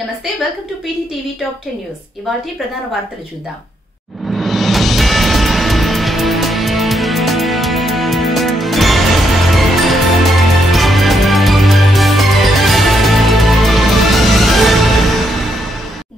నమస్తే welcome to PT TV top ten news ఇవాటి ప్రధాన వార్తలు చూద్దాం.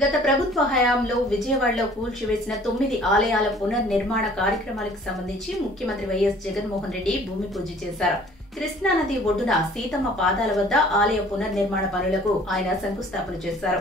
గత ప్రభుత్వ హయాంలో విజయవాడలో కూల్చివేసిన తొమ్మిది ఆలయాల పునర్నిర్మాణ కార్యక్రమాలకు సంబంధించి ముఖ్యమంత్రి వైఎస్ జగన్మోహన్ రెడ్డి భూమి పూజ చేశారు. కృష్ణా నది ఒడ్డున సీతమ్మ పాదాల వద్ద ఆలయ పునర్నిర్మాణ పనులకు ఆయన శంకుస్థాపన చేశారు.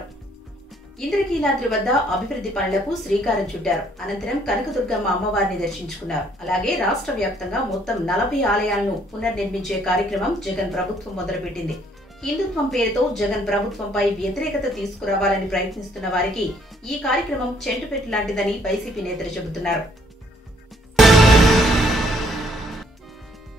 ఇంద్రకీలాద్రి వద్ద అభివృద్ధి పనులకు శ్రీకారం చుట్టారు. అనంతరం కనకదుర్గమ్మ అమ్మవారిని దర్శించుకున్నారు. అలాగే రాష్ట్ర వ్యాప్తంగా మొత్తం నలభై ఆలయాలను పునర్నిర్మించే కార్యక్రమం జగన్ ప్రభుత్వం మొదలుపెట్టింది. హిందుత్వం పేరుతో జగన్ ప్రభుత్వంపై వ్యతిరేకత తీసుకురావాలని ప్రయత్నిస్తున్న వారికి ఈ కార్యక్రమం చెంటుపెట్టు లాంటిదని వైసీపీ నేతలు చెబుతున్నారు.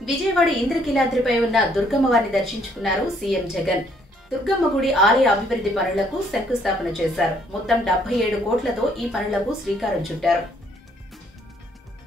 విజయవాడ ఇంద్రకీలాద్రిపై ఉన్న దుర్గమ్మవారిని దర్శించుకున్నారు సీఎం జగన్. దుర్గమ్మ గుడి ఆలయ అభివృద్ధి పనులకు శంకుస్థాపన చేశారు. మొత్తం డెబ్బై ఏడు కోట్లతో ఈ పనులకు శ్రీకారం చుట్టారు.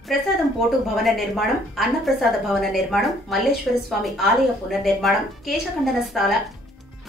ప్రసాదం పోటు భవన నిర్మాణం అన్నప్రసాద భవన నిర్మాణం మల్లేశ్వర స్వామి ఆలయ పునర్నిర్మాణం కేశఖండన స్థాల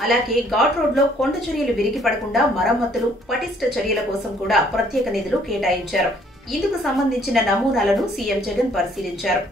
అలాగే ఘాట్ రోడ్లో కొండ చర్యలు విరిగి పడకుండా మరమ్మతులు పటిష్ట చర్యల కోసం కూడా ప్రత్యేక నిధులు కేటాయించారు. ఇందుకు సంబంధించిన నమూనాలను సీఎం జగన్ పరిశీలించారు.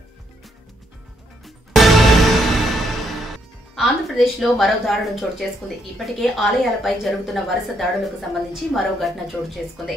ఆంధ్రప్రదేశ్లో మరో దారుణం చోటు చేసుకుంది. ఇప్పటికే ఆలయాలపై జరుగుతున్న వరుస దాడులకు సంబంధించి మరో ఘటన చోటు చేసుకుంది.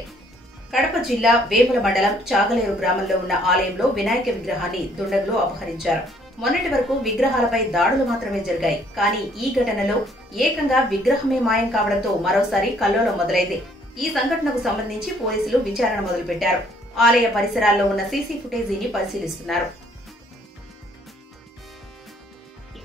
కడప జిల్లా వేముల మండలం చాగలేరు గ్రామంలో ఉన్న ఆలయంలో వినాయక విగ్రహాన్ని దుండగులు అపహరించారు. మొన్నటి వరకు విగ్రహాలపై దాడులు మాత్రమే జరిగాయి. కానీ ఈ ఘటనలో ఏకంగా విగ్రహమే మాయం కావడంతో మరోసారి కల్లోలం మొదలైంది. ఈ సంఘటనకు సంబంధించి పోలీసులు విచారణ మొదలుపెట్టారు. ఆలయ పరిసరాల్లో ఉన్న సీసీ ఫుటేజీని పరిశీలిస్తున్నారు.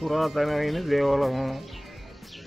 పురాతనమైన దేవాలయం.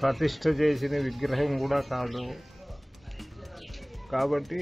ప్రతిష్ట చేసిన విగ్రహం కూడా కాదు. కాబట్టి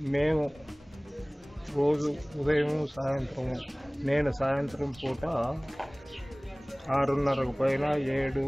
మేము రోజు ఉదయం సాయంత్రం నేను సాయంత్రం పూట ఆరున్నరకు పైన ఏడు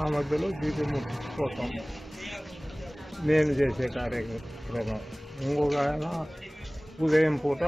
ఆ మధ్యలో దీపం ముట్టించిపోతాం నేను చేసే కార్యక్రమం. ఇంకొక ఆయన ఉదయం పూట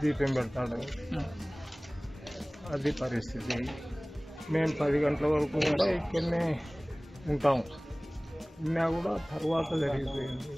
దీపం పెడతాడు. అది పరిస్థితి. మేము పది గంటల వరకు కూడా ఇక్కడనే ఉంటాం. ఉన్నా కూడా తర్వాత జరిగిపోయింది.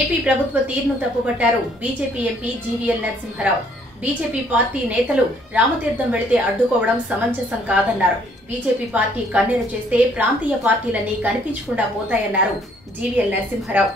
ఏపీ ప్రభుత్వ తీరును తప్పుపట్టారు. BJP MP GVL Narasimha Rao. BJP party నేతలు రామతీర్థం వెళితే అడ్డుకోవడం సమంజసం కాదన్నారు. బీజేపీ పార్టీ కన్నెర చేస్తే ప్రాంతీయ పార్టీలన్నీ కనిపించకుండా పోతాయన్నారు జీవీఎల్ నరసింహారావు.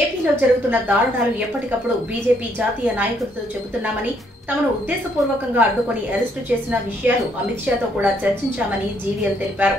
ఏపీలో జరుగుతున్న దారుణాలు ఎప్పటికప్పుడు బీజేపీ జాతీయ నాయకులతో చెబుతున్నామని తమను ఉద్దేశపూర్వకంగా అడ్డుకొని అరెస్టు చేసిన విషయాలు అమిత్ షాతో కూడా చర్చించామని జీవీఎల్ తెలిపారు.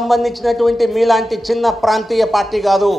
సంబంధించినటువంటి మీలాంటి చిన్న ప్రాంతీయ పార్టీ కాదు.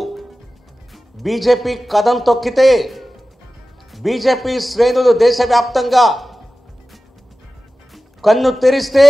బీజేపీ కథం తొక్కితే బీజేపీ శ్రేణులు దేశవ్యాప్తంగా కన్ను తెరిస్తే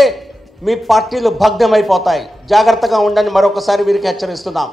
మీ పార్టీలు భగ్నమైపోతాయి. జాగ్రత్తగా ఉండండి. మరొకసారి వీరికి హెచ్చరిస్తున్నాం.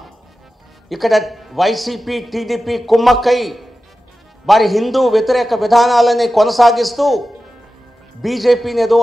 ఇక్కడ వైసీపీ టీడీపీ కుమ్మక్కై వారి హిందూ వ్యతిరేక విధానాలని కొనసాగిస్తూ బీజేపీని ఏదో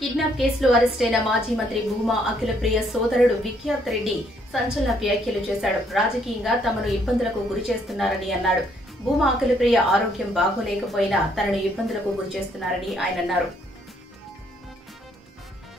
కిడ్నాప్ కేసులో అరెస్ట్ అయిన మాజీ మంత్రి భూమా అఖిలప్రియ సోదరుడు విఖ్యాత్ రెడ్డి సంచలన వ్యాఖ్యలు చేశాడు. రాజకీయంగా తమను ఇబ్బందులకు గురి చేస్తున్నారని అన్నాడు. భూమా అఖిలప్రియ ఆరోగ్యం బాగోలేకపోయినా తనను ఇబ్బందులకు గురి చేస్తున్నారని ఆయన అన్నారు.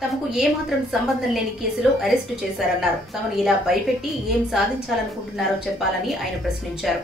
తమకు ఏమాత్రం సంబంధం లేని కేసులో అరెస్టు చేశారన్నారు. తమను ఇలా భయపెట్టి ఏం సాధించాలనుకుంటున్నారో చెప్పాలని ఆయన ప్రశ్నించారు.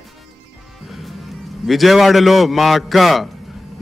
విజయవాడలో మా అక్క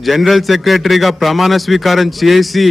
జనరల్ సెక్రటరీగా ప్రమాణ స్వీకారం చేసి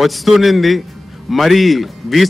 వస్తునింది. మరి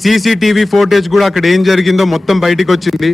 సీసీటీవీ ఫోటేజ్ కూడా అక్కడ ఏం జరిగిందో మొత్తం బయటికి వచ్చింది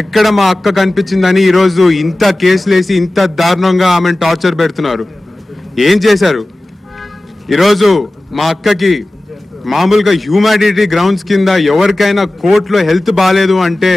ఎక్కడ మా అక్క కనిపించిందని ఈరోజు ఇంత కేసులేసి ఇంత దారుణంగా ఆమెను టార్చర్ పెడుతున్నారు. ఏం చేశారు? ఈరోజు మా అక్కకి మామూలుగా హ్యూమానిటీ గ్రౌండ్స్ కింద ఎవరికైనా కోర్టులో హెల్త్ బాగాలేదు అంటే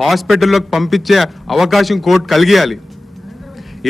హాస్పిటల్లోకి పంపించే అవకాశం కోర్టు కలిగియాలి.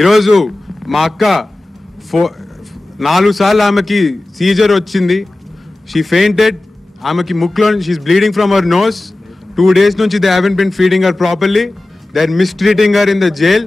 ఈరోజు మా అక్క ఫో నాలుగు సార్లు ఆమెకి సీజర్ వచ్చింది. షీ ఫెయింటెడ్ ఆమెకి ముక్లో she's bleeding from our nose two days నుంచి they haven't been feeding her properly they are mistreating her in the jail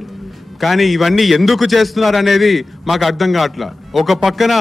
కానీ ఇవన్నీ ఎందుకు చేస్తున్నారు అనేది మాకు అర్థం కావట్లా. ఒక పక్కన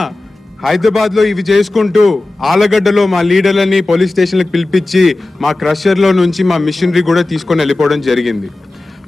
హైదరాబాద్లో ఇవి చేసుకుంటూ ఆలగడ్డలో మా లీడర్లని పోలీస్ స్టేషన్లకు పిలిపించి మా క్రషర్లో నుంచి మా మిషనరీ కూడా తీసుకొని వెళ్ళిపోవడం జరిగింది.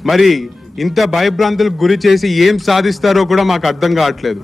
మరి ఇంత భయభ్రాంతులకు గురి చేసి ఏం సాధిస్తారో కూడా మాకు అర్థం కావట్లేదు.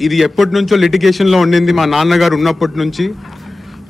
ఇది ఎప్పటి నుంచో లిటిగేషన్లో ఉండింది మా నాన్నగారు ఉన్నప్పటి నుంచి.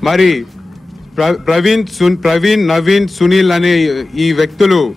మరి ప్ర- ప్రవీణ్ సున్ ప్రవీణ్ నవీన్ సునీల్ అనే ఈ వ్యక్తులు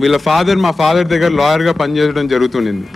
వీళ్ళ ఫాదర్ మా ఫాదర్ దగ్గర లాయర్గా పనిచేయడం జరుగుతుండింది.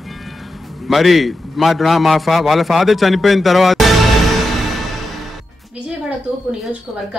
మరి మా మా ఫా వాళ్ళ ఫాదర్ చనిపోయిన తర్వాత విజయవాడ తూర్పు నియోజకవర్గ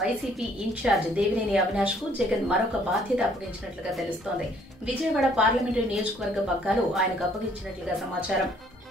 వైసీపీ ఇన్ఛార్జ్ దేవినేని అవినాష్కు జగన్ మరొక బాధ్యత అప్పగించినట్లుగా తెలుస్తోంది. విజయవాడ పార్లమెంటరీ నియోజకవర్గ పగ్గాలు ఆయనకు అప్పగించినట్లుగా సమాచారం.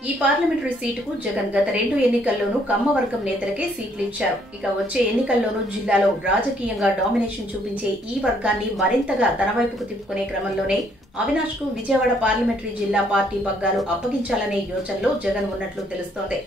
ఈ పార్లమెంటరీ సీటుకు జగన్ గత రెండు ఎన్నికల్లోనూ కమ్మ వర్గం నేతలకే సీట్లు ఇచ్చారు ఇక వచ్చే ఎన్నికల్లోనూ జిల్లాలో రాజకీయంగా డామినేషన్ చూపించే ఈ వర్గాన్ని మరింతగా తన వైపుకు తిప్పుకునే క్రమంలోనే అవినాష్కు విజయవాడ పార్లమెంటరీ జిల్లా పార్టీ పగ్గాలు అప్పగించాలనే యోచనలో జగన్ ఉన్నట్లు తెలుస్తోంది.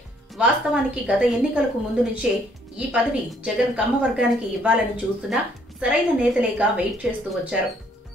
వాస్తవానికి గత ఎన్నికలకు ముందు నుంచే ఈ పదవి జగన్ కమ్మ వర్గానికి ఇవ్వాలని చూస్తున్నా సరైన నేతలేక వెయిట్ చేస్తూ వచ్చారు.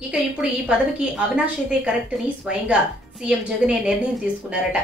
ఇక ఇప్పుడు ఈ పదవికి అవినాష్ అయితే కరెక్ట్ అని స్వయంగా సీఎం జగనే నిర్ణయం తీసుకున్నారట.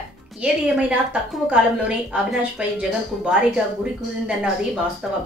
ఏది ఏమైనా తక్కువ కాలంలోనే అవినాష్ పై జగన్కు భారీగా గురి కుదిరిందన్నది వాస్తవం.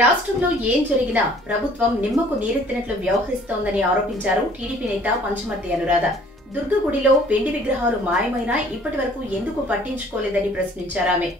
రాష్ట్రంలో ఏం జరిగినా ప్రభుత్వం నిమ్మకు నీరెత్తినట్లు వ్యవహరిస్తోందని ఆరోపించారు టీడీపీ నేత పంచమర్తి అనురాధ. దుర్గగుడిలో వెండి విగ్రహాలు మాయమైనా ఇప్పటి వరకు ఎందుకు పట్టించుకోలేదని ప్రశ్నించారామె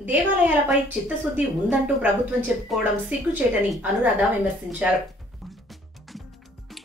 దేవాలయాలపై చిత్తశుద్ధి ఉందంటూ ప్రభుత్వం చెప్పుకోవడం సిగ్గుచేటని అనురాధ విమర్శించారు.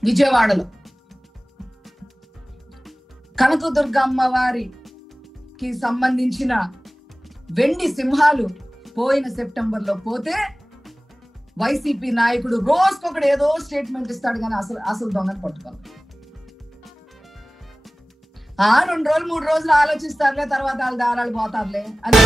విజయవాడలో కనకదుర్గ అమ్మవారికి సంబంధించిన వెండి సింహాలు పోయిన సెప్టెంబర్లో పోతే వైసీపీ నాయకుడు రోజుకొకడు ఏదో స్టేట్మెంట్ ఇస్తాడు కానీ అసలు అసలు దొంగను పట్టుకోవాలి ఆ రెండు రోజులు మూడు రోజులు ఆలోచిస్తారులే తర్వాత వాళ్ళ దారాలు పోతారులే అని.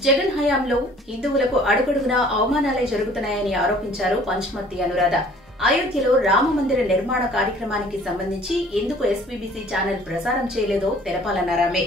జగన్ హయాంలో హిందువులకు అడుగడుగునా అవమానాలే జరుగుతున్నాయని ఆరోపించారు పంచమర్తి అనురాధ. అయోధ్యలో రామ మందిర నిర్మాణ కార్యక్రమానికి సంబంధించి ఎందుకు ఎస్బీబీసీ ఛానల్ ప్రసారం చేయలేదో తెలపాలన్నారామే.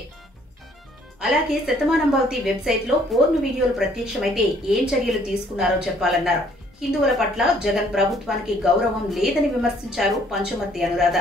అలాగే శతమానంభావతి వెబ్సైట్లో పోర్ను వీడియోలు ప్రత్యక్షమైతే ఏం చర్యలు తీసుకున్నారో చెప్పాలన్నారు. హిందువుల పట్ల జగన్ ప్రభుత్వానికి గౌరవం లేదని విమర్శించారు పంచమర్తి అనురాధ.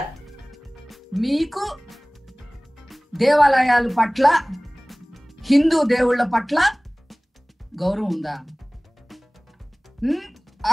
మీకు దేవాలయాల పట్ల హిందూ దేవుళ్ళ పట్ల గౌరవం ఉందా?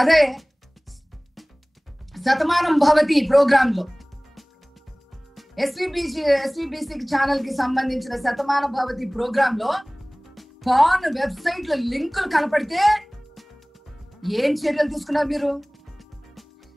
అదే శతమానం భవతి ప్రోగ్రామ్లో ఎస్విబిసి ఎస్విబిసి ఛానల్కి సంబంధించిన శతమాన భవతి ప్రోగ్రామ్లో పాన్ వెబ్సైట్లో లింకులు కనపడితే ఏం చర్యలు తీసుకున్నారు మీరు?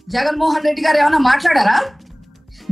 జగన్మోహన్ రెడ్డి గారు ఏమైనా మాట్లాడారా?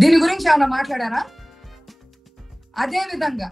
దీని గురించి ఏమైనా మాట్లాడారా? అదే విధంగా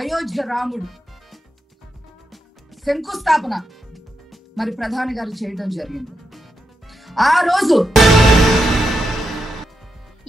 అయోధ్య రాముడు శంకుస్థాపన మరి ప్రధాని గారు చేయడం జరిగింది. ఆ రోజు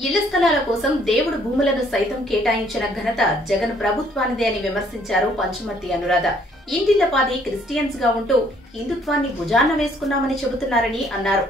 ఇళ్ళ స్థలాల కోసం దేవుడు భూములను సైతం కేటాయించిన ఘనత జగన్ ప్రభుత్వానిదే అని విమర్శించారు పంచమర్తి అనురాధ. ఇంటిల్లపాది క్రిస్టియన్స్గా ఉంటూ హిందుత్వాన్ని భుజాన్న వేసుకున్నామని చెబుతున్నారని అన్నారు.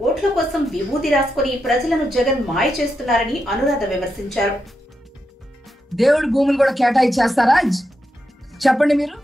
ఓట్ల కోసం విభూతి రాసుకుని ప్రజలను జగన్ మాయ చేస్తున్నారని అనురాధ విమర్శించారు. దేవుడి భూములు కూడా కేటాయించేస్తారా చెప్పండి మీరు.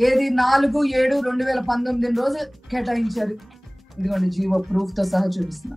ఏది నాలుగు ఏడు రెండు వేల పంతొమ్మిది రోజు కేటాయించారు. ఇదిగోండి జీవో ప్రూఫ్తో సహా చూపిస్తున్నా.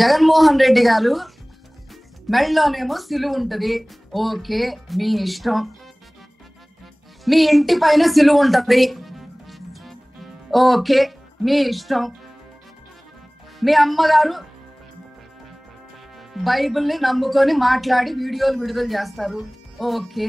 జగన్మోహన్ రెడ్డి గారు మెళ్ళలోనేమో సిలువ ఉంటది. ఓకే మీ ఇష్టం. మీ ఇంటి పైన సిలువ ఉంటది. ఓకే మీ ఇష్టం. మీ అమ్మగారు బైబిల్ని నమ్ముకొని మాట్లాడి వీడియోలు విడుదల చేస్తారు. ఓకే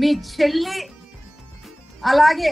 మీ చెల్లి అలాగే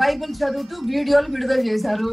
బైబిల్ చదువుతూ వీడియోలు విడుదల చేశారు.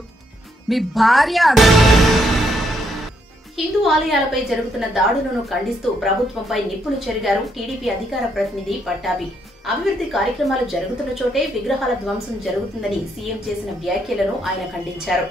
మీ భార్య హిందూ ఆలయాలపై జరుగుతున్న దాడులను ఖండిస్తూ ప్రభుత్వంపై నిప్పులు చెరిగారు టీడీపీ అధికార ప్రతినిధి పట్టాభి. అభివృద్ధి కార్యక్రమాలు జరుగుతున్న చోటే విగ్రహాల ధ్వంసం జరుగుతుందని సీఎం చేసిన వ్యాఖ్యలను ఆయన ఖండించారు.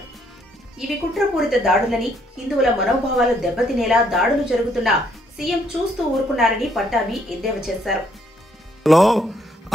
ఇవి కుట్రపూరిత దాడులని హిందువుల మనోభావాలు దెబ్బతినేలా దాడులు జరుగుతున్నా సీఎం చూస్తూ ఊరుకున్నారని పట్టాభి ఎద్దేవా చేశారు.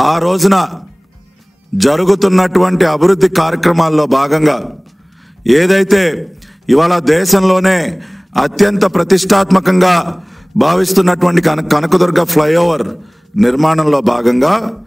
ఆ రోజున జరుగుతున్నటువంటి అభివృద్ధి కార్యక్రమాల్లో భాగంగా ఏదైతే ఇవాళ దేశంలోనే అత్యంత ప్రతిష్టాత్మకంగా భావిస్తున్నటువంటి కన కనకదుర్గ ఫ్లైఓవర్ నిర్మాణంలో భాగంగా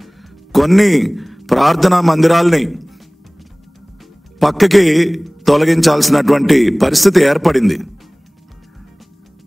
కొన్ని ప్రార్థనా మందిరాల్ని పక్కకి తొలగించాల్సినటువంటి పరిస్థితి ఏర్పడింది.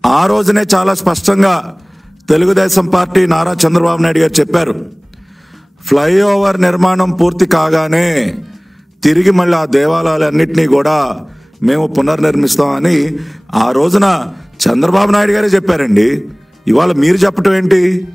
ఆ రోజునే చాలా స్పష్టంగా తెలుగుదేశం పార్టీ నారా చంద్రబాబు నాయుడు గారు చెప్పారు. ఫ్లైఓవర్ నిర్మాణం పూర్తి కాగానే తిరిగి మళ్ళీ ఆ దేవాలయాలన్నింటినీ కూడా మేము పునర్నిర్మిస్తామని ఆ రోజున చంద్రబాబు నాయుడు గారే చెప్పారండి. ఇవాళ మీరు చెప్పటం ఏంటి?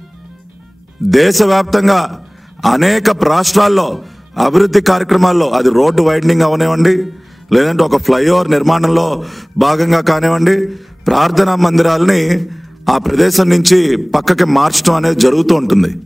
దేశవ్యాప్తంగా అనేక రాష్ట్రాల్లో అభివృద్ధి కార్యక్రమాల్లో అది రోడ్డు వైడనింగ్ అవనివ్వండి లేదంటే ఒక ఫ్లైఓవర్ నిర్మాణంలో భాగంగా కానివ్వండి ప్రార్థనా మందిరాలని ఆ ప్రదేశం నుంచి పక్కకి మార్చడం అనేది జరుగుతూ ఉంటుంది.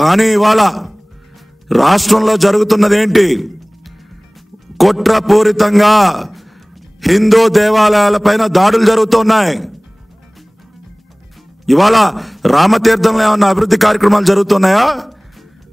కానీ ఇవాళ రాష్ట్రంలో జరుగుతున్నది ఏంటి? కుట్రపూరితంగా హిందూ దేవాలయాలపైన దాడులు జరుగుతున్నాయి. ఇవాళ రామతీర్థంలో ఏమన్నా అభివృద్ధి కార్యక్రమాలు జరుగుతున్నాయా?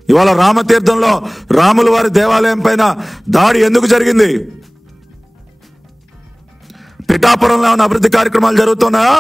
ఇవాళ రామతీర్థంలో రాముల వారి దేవాలయం పైన దాడి ఎందుకు జరిగింది? పిఠాపురంలో ఏమైనా అభివృద్ధి కార్యక్రమాలు జరుగుతున్నాయా?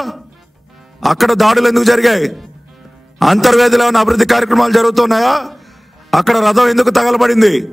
అక్కడ దాడులు ఎందుకు జరిగాయి? అంతర్వేదిలో ఉన్న అభివృద్ధి కార్యక్రమాలు జరుగుతున్నాయా? అక్కడ రథం ఎందుకు తగలబడింది?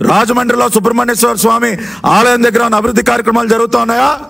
రాజమండ్రిలో సుబ్రహ్మణ్యేశ్వర స్వామి ఆలయం దగ్గర ఉన్న అభివృద్ధి కార్యక్రమాలు జరుగుతున్నాయా?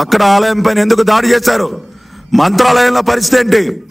అక్కడ ఆలయం పైన ఎందుకు దాడి చేశారు? మంత్రాలయంలో పరిస్థితి ఏంటి?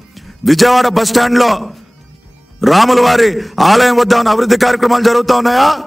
విజయవాడ బస్ స్టాండ్లో రాముల వారి ఆలయం వద్ద ఉన్న అభివృద్ధి కార్యక్రమాలు జరుగుతూ ఉన్నాయా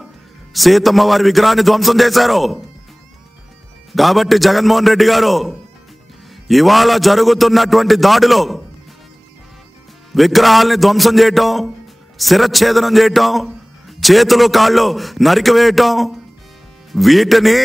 సీతమ్మ వారి విగ్రహాన్ని ధ్వంసం చేశారు. కాబట్టి జగన్మోహన్ రెడ్డి గారు ఇవాళ జరుగుతున్నటువంటి దాడులు విగ్రహాల్ని ధ్వంసం చేయటం శిరఛేదనం చేయటం చేతులు కాళ్ళు నరికివేయటం వీటిని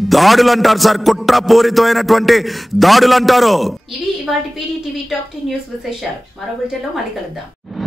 దాడులు అంటారు సార్. కుట్రపూరితమైనటువంటి దాడులు అంటారు ఇవి ఇవాటి PD TV top ten news విశేషాలు. మరో మళ్ళీ కలుద్దాం.